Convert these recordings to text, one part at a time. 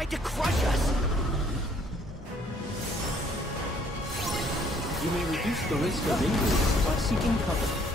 tried to crush us! You may reduce the risk of injury by seeking cover.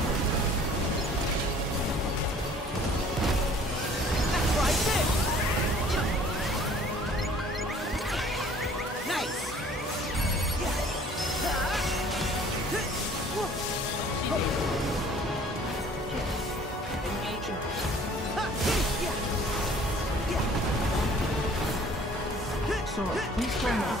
Sora, please turn off.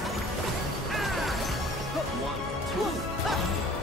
One, two.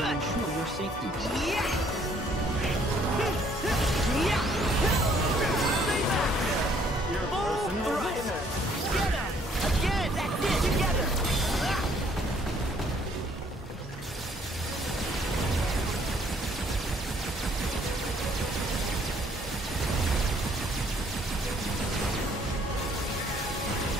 Ensure your safety. Full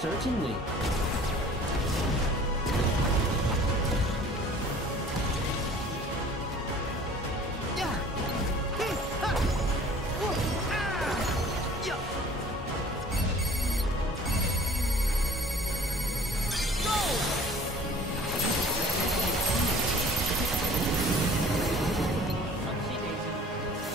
Certainly.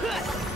快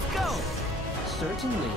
let's go! Certainly.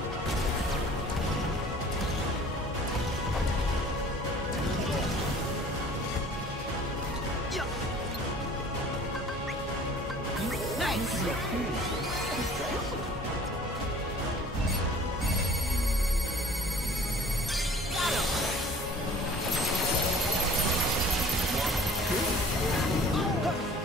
Nice!